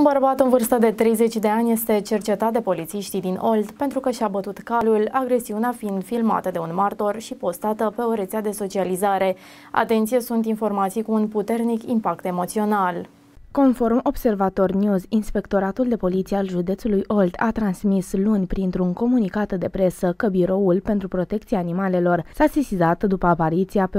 Un bărbat în vârstă de 30 de ani este cercetat de polițiștii din Olt pentru că și-a bătut calul, agresiunea fiind filmată de un martor și postată pe o rețea de socializare. Atenție, sunt informații cu un puternic impact emoțional. Conform Observator News, Inspectoratul de Poliție al județului Olt a transmis luni printr-un comunicat de presă că Biroul pentru Protecția Animalelor s-a sesizat după apariția pe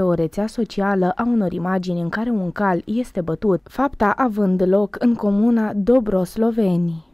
o rețea socială a unor imagini în care un cal este bătut, fapta având loc în comuna Dobrosloveni.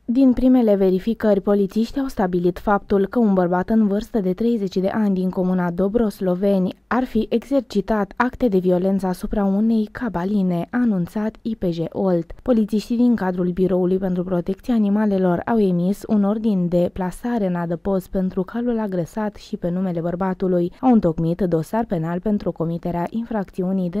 Din primele verificări, polițiștii au stabilit faptul că un bărbat în vârstă de 30 de ani din comuna Dobrosloveni ar fi exercitat acte de violență asupra unei cabaline, a anunțat IPJ Olt. Polițiștii din cadrul Biroului pentru Protecția Animalelor au emis un ordin de plasare în adăpost pentru calul agresat și pe numele bărbatului. Au întocmit dosar penal pentru comiterea infracțiunii de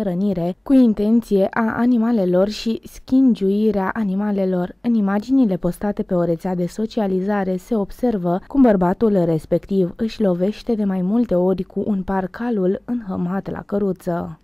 rănire cu intenție a animalelor și schingiuirea animalelor. În imaginile postate pe o rețea de socializare se observă cum bărbatul respectiv își lovește de mai multe ori cu un parcalul înhămat la căruță.